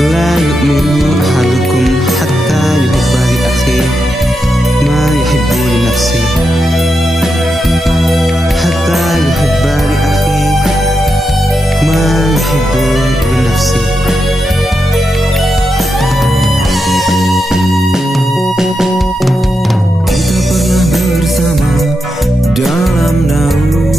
لا يؤمن أحدكم حتى يحب لأخيه ما يحب لنفسه.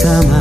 bersama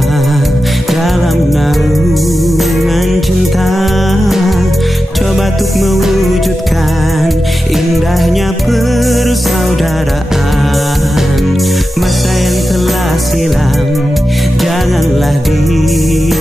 dalam naungan cinta. Coba untuk mewujudkan indahnya persaudaraan Masa yang telah silam janganlah di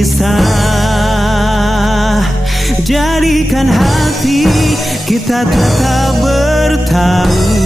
berpisah Jadikan hati kita tetap selamanya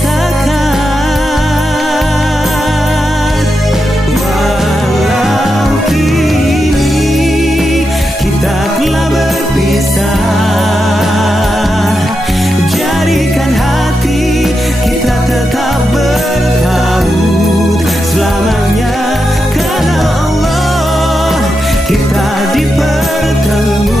的